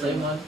Sayın Valim.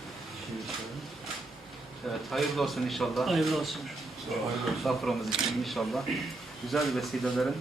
Evet, hayırlı olsun inşallah. Hayırlı olsun. Saframız için inşallah. Güzel vesilelerin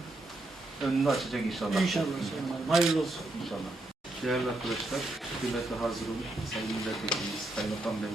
önünü açacak inşallah. İnşallah Sayın Valim. Hayırlı olsun. İnşallah. Değerli arkadaşlar, kıymetli hazırım, sayın milletvekilimiz, kaymakam bey,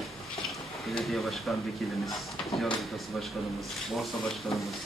belediye başkan vekilimiz, ticaret odası başkanımız, borsa başkanımız,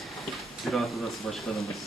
ziraat odası başkanımız,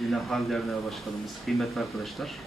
yine hal derneği başkanımız, kıymetli arkadaşlar.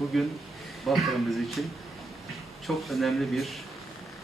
Bugün Bafra'mız için çok önemli bir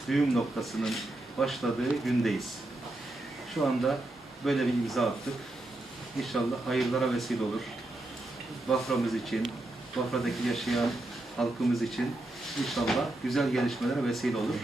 düğüm noktasının başladığı gündeyiz. Şu anda böyle bir imza attık. İnşallah hayırlara vesile olur. Bafra'mız için, Bafra'daki yaşayan halkımız için inşallah güzel gelişmelere vesile olur.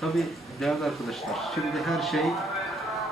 Tabi değerli arkadaşlar, şimdi her şey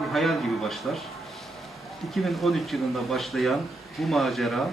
bir hayal gibi başlar. 2013 yılında başlayan bu macera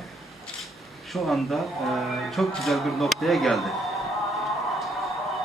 şu anda eee, çok güzel bir noktaya geldi.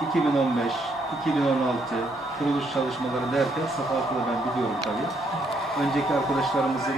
2015, 2016 kuruluş çalışmaları derken Safahat'ı ben biliyorum tabii. Önceki arkadaşlarımızın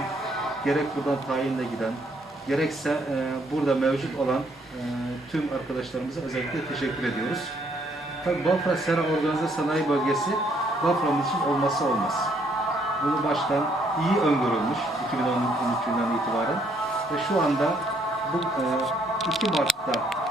gerek buradan tayinle giden, gerekse e, burada mevcut olan e, tüm arkadaşlarımıza özellikle teşekkür ediyoruz. Tabii Bafra Sera Organize Sanayi Bölgesi Bafra'mız için olmazsa olmaz. Bunu baştan iyi öngörülmüş 2013 yılından itibaren ve şu anda bu e, 2 Mart'ta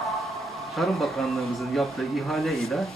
Tarım Bakanlığımızın yaptığı ihale ile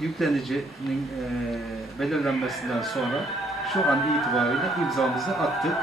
yüklenicinin e, belirlenmesinden sonra şu an itibariyle imzamızı attık.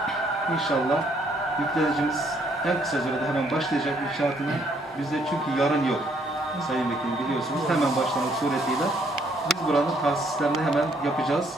İnşallah yüklenicimiz en kısa sürede hemen başlayacak inşaatına. Bizde çünkü yarın yok. Sayın Vekilim biliyorsunuz hemen başlamak suretiyle biz buranın tahsislerini hemen yapacağız.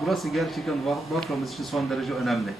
Burası gerçekten Bafra'mız için son derece önemli.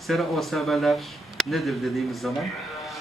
Sera OSB'ler nedir dediğimiz zaman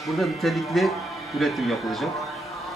burada nitelikli üretim yapılacak.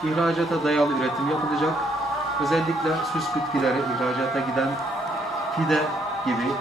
İhracata dayalı üretim yapılacak. Özellikle süs bitkileri ihracata giden fide gibi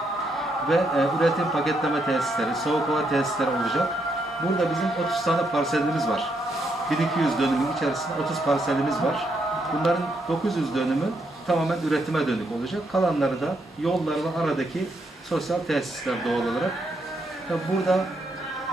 ve e, üretim paketleme tesisleri, soğuk hava tesisleri olacak. Burada bizim 30 tane parselimiz var. 1200 dönümün içerisinde 30 parselimiz var. Bunların 900 dönümü tamamen üretime dönük olacak. Kalanları da yollar ve aradaki sosyal tesisler doğal olarak. Burada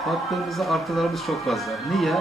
baktığımızda artılarımız çok fazla. Niye?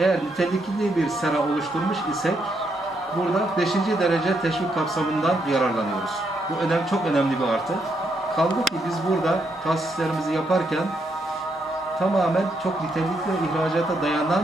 Eğer nitelikli bir sera oluşturmuş isek burada 5. derece teşvik kapsamından yararlanıyoruz. Bu önem çok önemli bir artı. Kaldı ki biz burada tahsislerimizi yaparken tamamen çok nitelikli ihracata dayanan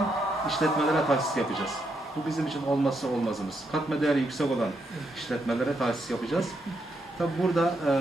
işletmelere tahsis yapacağız. Bu bizim için olmazsa olmazımız. Katma değeri yüksek olan işletmelere tahsis yapacağız. Tabi burada e,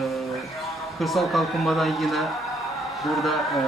kırsal kalkınmadan yine burada e,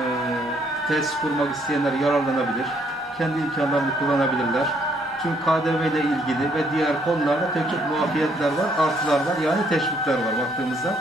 tesis kurmak isteyenler yararlanabilir. Kendi imkanlarını kullanabilirler. Çünkü KDV ile ilgili ve diğer konularda pek çok muafiyetler var, artılar var. Yani teşvikler var baktığımızda.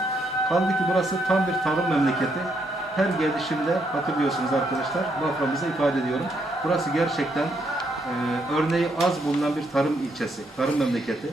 Kaldı ki burası tam bir tarım memleketi. Her gelişimde hatırlıyorsunuz arkadaşlar, Bafra'mızı ifade ediyorum. Burası gerçekten e, örneği az bulunan bir tarım ilçesi, tarım memleketi.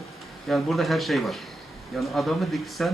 Yani burada her şey var. Yani adamı diksen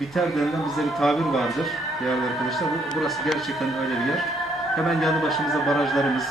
biter denilen bize bir tabir vardır değerli arkadaşlar. Bu- Burası gerçekten öyle bir yer. Hemen yanı başımızda barajlarımız,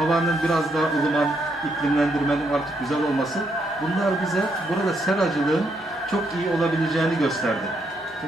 havanın biraz daha ılıman, iklimlendirmenin artık güzel olması. Bunlar bize burada seracılığın çok iyi olabileceğini gösterdi.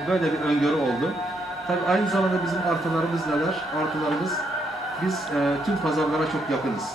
Böyle bir öngörü oldu. Tabii aynı zamanda bizim artılarımız neler? Artılarımız biz e, tüm pazarlara çok yakınız.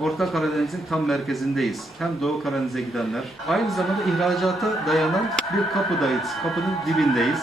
Orta Karadeniz'in tam merkezindeyiz. Hem Doğu Karadeniz'e gidenler. Aynı zamanda ihracata dayanan bir kapıdayız. Kapının dibindeyiz.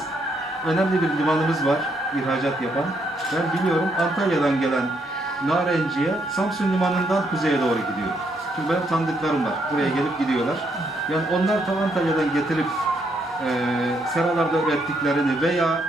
Önemli bir limanımız var ihracat yapan. Ben biliyorum Antalya'dan gelen Narenciye Samsun limanından kuzeye doğru gidiyor. Çünkü benim tanıdıklarım var. Buraya gelip gidiyorlar. Yani onlar ta getirip e, seralarda ürettiklerini veya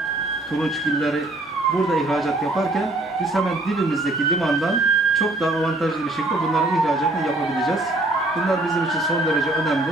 turunçgilleri burada ihracat yaparken biz hemen dibimizdeki limandan çok daha avantajlı bir şekilde bunların ihracatını yapabileceğiz. Bunlar bizim için son derece önemli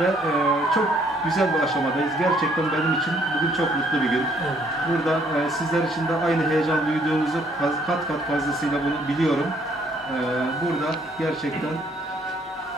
ve e, çok güzel bir aşamadayız. Gerçekten benim için bugün çok mutlu bir gün. Evet. Burada e, sizler için de aynı heyecan duyduğunuzu kat kat fazlasıyla bunu biliyorum. E, burada gerçekten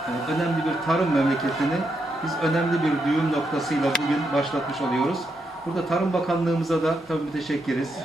e, önemli bir tarım memleketini biz önemli bir düğüm noktasıyla bugün başlatmış oluyoruz. Burada Tarım Bakanlığımıza da tabii müteşekkiriz.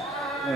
E,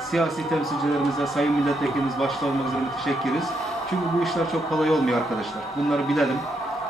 siyasi temsilcilerimize, sayın milletvekilimiz başta olmak üzere müteşekkiriz. Çünkü bu işler çok kolay olmuyor arkadaşlar. Bunları bilelim.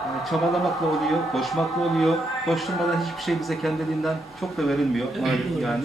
E, çabalamakla oluyor, koşmakla oluyor. Koşturmadan hiçbir şey bize kendiliğinden çok da verilmiyor malum yani.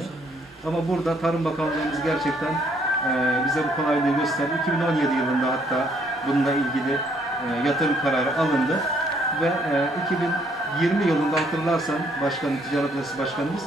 Ama burada Tarım Bakanlığımız gerçekten e, bize bu kolaylığı gösterdi. 2017 yılında hatta bununla ilgili e, yatırım kararı alındı ve e, 2020 yılında hatırlarsan başkan Ticaret Odası Başkanımız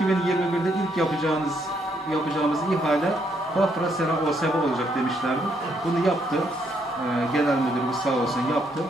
2021'de ilk yapacağınız yapacağımız ihale Bafra Sera OSB olacak demişlerdi. Bunu yaptı. E, genel müdürümüz sağ olsun yaptı.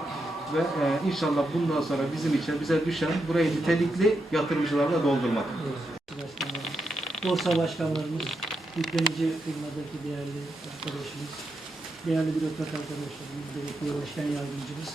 Ve e, inşallah bundan sonra bizim için bize düşen burayı nitelikli yatırımcılarla doldurmak. Borsa başkanlarımız, yüklenici firmadaki değerli arkadaşımız, değerli bürokrat arkadaşlarımız, belediye başkan yardımcımız,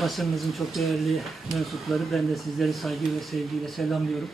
basınımızın çok değerli mensupları, ben de sizleri saygı ve sevgiyle selamlıyorum.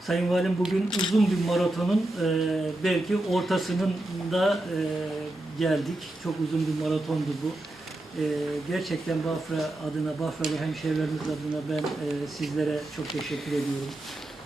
Sayın Valim bugün uzun bir maratonun e, belki ortasının da e, geldik. Çok uzun bir maratondu bu. E, gerçekten Bafra adına, Bafralı hemşehrilerimiz adına ben e, sizlere çok teşekkür ediyorum.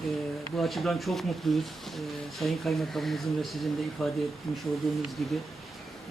E, bu açıdan çok mutluyuz. E, Sayın Kaymakamımızın ve sizin de ifade etmiş olduğunuz gibi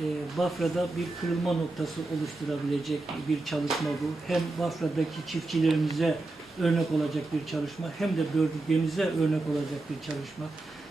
e, Bafra'da bir kırılma noktası oluşturabilecek bir çalışma bu. Hem Bafra'daki çiftçilerimize örnek olacak bir çalışma hem de bölgemize örnek olacak bir çalışma.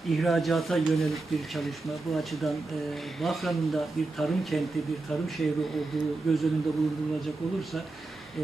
İhracata yönelik bir çalışma. Bu açıdan e, Bafra'nın da bir tarım kenti, bir tarım şehri olduğu göz önünde bulundurulacak olursa e,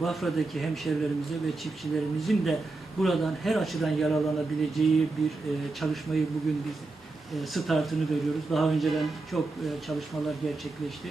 Bafra'daki hemşerilerimize ve çiftçilerimizin de buradan her açıdan yararlanabileceği bir e, çalışmayı bugün biz e, startını veriyoruz. Daha önceden çok e, çalışmalar gerçekleşti.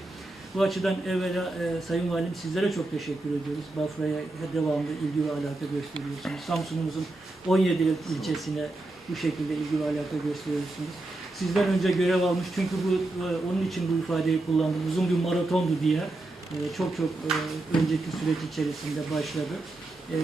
Bu açıdan evvela e, Sayın Valim sizlere çok teşekkür ediyoruz. Bafra'ya devamlı ilgi ve alaka gösteriyorsunuz. Samsun'umuzun 17 ilçesine bu şekilde ilgi ve alaka gösteriyorsunuz. Sizden önce görev almış çünkü bu e, onun için bu ifadeyi kullandım. Uzun bir maratondu diye e, çok çok e, önceki süreç içerisinde başladı.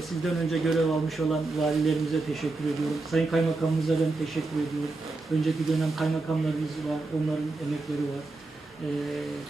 Sizden önce görev almış olan valilerimize teşekkür ediyorum. Sayın Kaymakamımıza ben teşekkür ediyorum. Önceki dönem kaymakamlarımız var, onların emekleri var. E,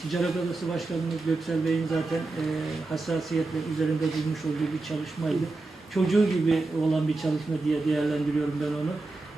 Ticaret Odası Başkanımız Göksel Bey'in zaten e, hassasiyetle üzerinde durmuş olduğu bir çalışmaydı. Çocuğu gibi olan bir çalışma diye değerlendiriyorum ben onu.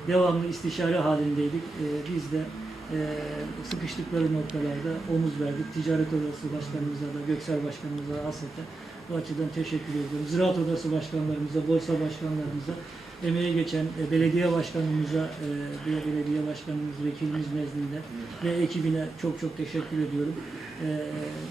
Devamlı istişare halindeydik. E, biz de e, sıkıştıkları noktalarda omuz verdik. Ticaret Odası Başkanımıza da, Göksel Başkanımıza, ASET'e bu açıdan teşekkür ediyorum. Ziraat Odası Başkanlarımıza, Borsa Başkanlarımıza, emeğe geçen e, belediye başkanımıza, e, belediye başkanımız, vekilimiz nezdinde ve ekibine çok çok teşekkür ediyorum. E,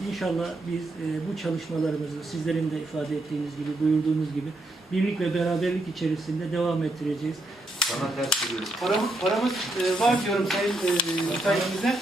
inşallah biz e, bu çalışmalarımızı sizlerin de ifade ettiğiniz gibi, buyurduğunuz gibi birlik ve beraberlik içerisinde devam ettireceğiz. Sana ters geliyoruz. Param, paramız e, var diyorum sayın e, müteahhitimize.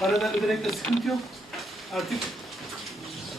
Paradan ödenekte sıkıntı yok. Artık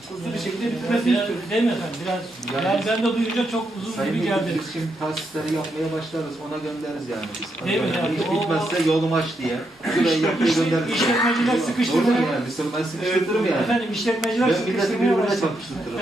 hızlı bir şekilde bitirmesini Biraz- istiyoruz. Değil mi efendim? Biraz, Yani- yani ben de duyunca çok uzun Sayın gibi geldi. biz şimdi tesisleri yapmaya başlarız. Ona göndeririz yani biz. Değil mi yani? Hiç O- bitmezse yolum aç diye. Şurayı yapmaya göndeririz. işletmeciler Doğru sıkıştırmaya- mu yani? Biz- Ben sıkıştırırım yani. Efendim işletmeciler Ben milleti sıkıştırmaya birbirine çarpıştırırım.